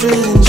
dream.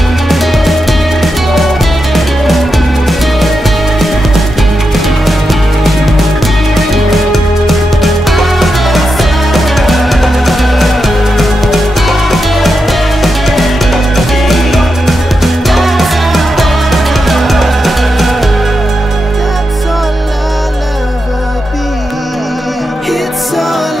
it's